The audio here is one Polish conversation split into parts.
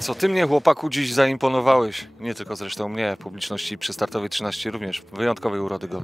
Co ty mnie, chłopaku, dziś zaimponowałeś? Nie tylko zresztą mnie, publiczności przy startowej 13 również. Wyjątkowej urody gol.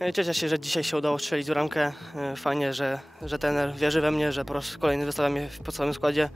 E, Cieszę się, że dzisiaj się udało strzelić bramkę. E, Fajnie, że, że trener wierzy we mnie, że po raz kolejny wystawia mnie w podstawowym składzie.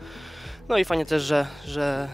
No i fajnie też, że, że,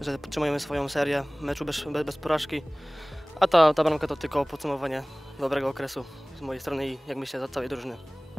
że podtrzymujemy swoją serię meczu bez, bez, bez porażki. A ta, ta bramka to tylko podsumowanie dobrego okresu z mojej strony i jak myślę za całej drużyny.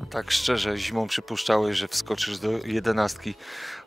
Tak szczerze, zimą przypuszczałeś, że wskoczysz do jedenastki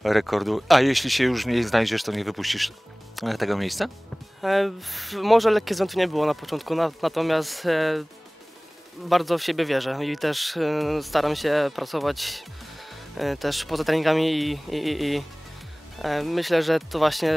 rekordu. A jeśli się już nie znajdziesz, to nie wypuścisz tego miejsca? E, Może lekkie zwątpienie było na początku, na, natomiast e, bardzo w siebie wierzę i też e, staram się pracować e, też poza treningami i, i, i e, myślę, że to właśnie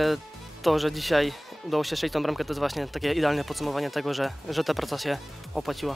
to, że dzisiaj udało się strzelić tą bramkę, to jest właśnie takie idealne podsumowanie tego, że, że ta praca się opłaciła.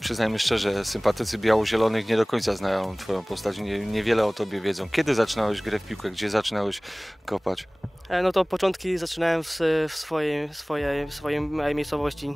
Przyznajmy szczerze, sympatycy biało-zielonych nie do końca znają Twoją postać, nie, niewiele o Tobie wiedzą. Kiedy zaczynałeś grę w piłkę, gdzie zaczynałeś kopać? E, No to początki zaczynałem w, w, swojej, swojej, w swojej miejscowości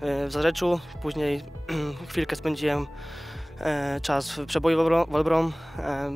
e, w Zarzeczu, później chwilkę spędziłem e, czas w Przeboju Walbrom. E,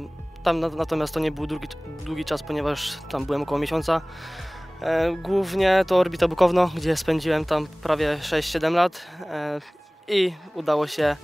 Tam na- natomiast to nie był długi, długi czas, ponieważ tam byłem około miesiąca. E, Głównie to Orbita Bukowno, gdzie spędziłem tam prawie 6-7 lat e, i udało się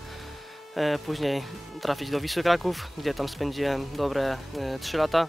e, później trafić do Wisły Kraków, gdzie tam spędziłem dobre e, 3 lata.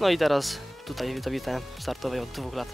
No i teraz tutaj zawitałem w startowej od dwóch lat.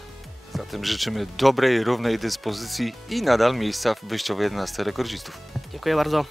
Zatem życzymy dobrej, równej dyspozycji i nadal miejsca w wyjściowej 11 rekordzistów. Dziękuję bardzo.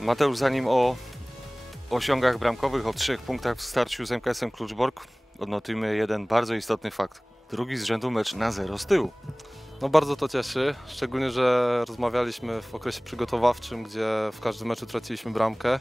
Mateusz, zanim o osiągach bramkowych, o trzech punktach w starciu z MKS-em Kluczbork, odnotujmy jeden bardzo istotny fakt. Drugi z rzędu mecz na zero z tyłu. No bardzo to cieszy, szczególnie, że rozmawialiśmy w okresie przygotowawczym, gdzie w każdym meczu traciliśmy bramkę.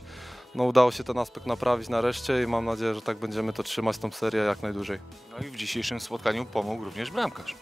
No udało się ten aspekt naprawić nareszcie i mam nadzieję, że tak będziemy to trzymać tą serię jak najdłużej. No i w dzisiejszym spotkaniu pomógł również bramkarz.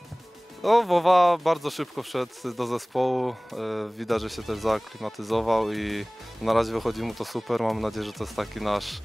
No Wowa bardzo szybko wszedł do zespołu, e, widać, że się też zaaklimatyzował i na razie wychodzi mu to super. Mam nadzieję, że to jest taki nasz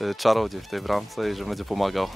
e, czarodziej w tej bramce i że będzie pomagał.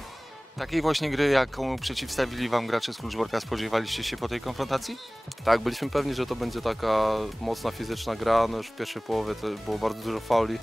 Takiej właśnie gry, jaką przeciwstawili Wam gracze z Kluczborka, spodziewaliście się po tej konfrontacji? Tak, byliśmy pewni, że to będzie taka mocna fizyczna gra. No już w pierwszej połowie to było bardzo dużo fauli,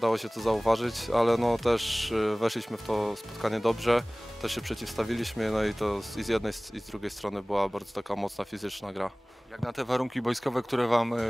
dało się to zauważyć, ale no też y, weszliśmy w to spotkanie dobrze, też się przeciwstawiliśmy, no i to z- i z jednej i z drugiej strony była bardzo taka mocna fizyczna gra. Jak na te warunki boiskowe, które Wam e, e,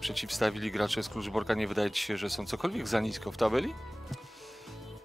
przeciwstawili gracze z Kluczborka, nie wydaje Ci się, że są cokolwiek za nisko w tabeli?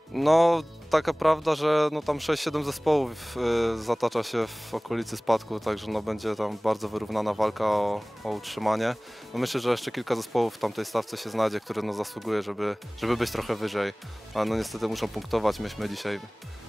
No taka prawda, że no tam 6-7 zespołów y, zatacza się w okolicy spadku, także no będzie tam bardzo wyrównana walka o, o utrzymanie. No myślę, że jeszcze kilka zespołów w tamtej stawce się znajdzie, które no zasługuje, żeby, żeby być trochę wyżej. A no niestety muszą punktować, myśmy dzisiaj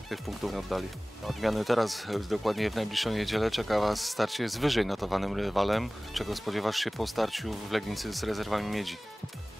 tych punktów nie oddali. Odmiany teraz, dokładnie w najbliższą niedzielę, czeka Was starcie z wyżej notowanym rywalem. Czego spodziewasz się po starciu w Legnicy z rezerwami Miedzi?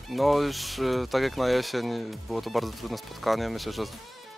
No już y, tak jak na jesień było to bardzo trudne spotkanie. Myślę, że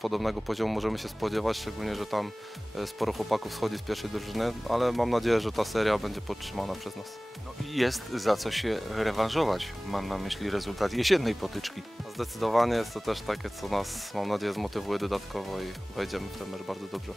podobnego poziomu możemy się spodziewać, szczególnie, że tam y, sporo chłopaków schodzi z pierwszej drużyny, ale mam nadzieję, że ta seria będzie podtrzymana przez nas. No i jest za co się rewanżować. Mam na myśli rezultat jesiennej potyczki. Zdecydowanie jest to też takie, co nas, mam nadzieję, zmotywuje dodatkowo i wejdziemy w ten mecz bardzo dobrze.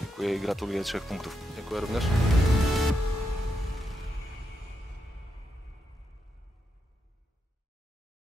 Dziękuję i gratuluję trzech punktów. Dziękuję również.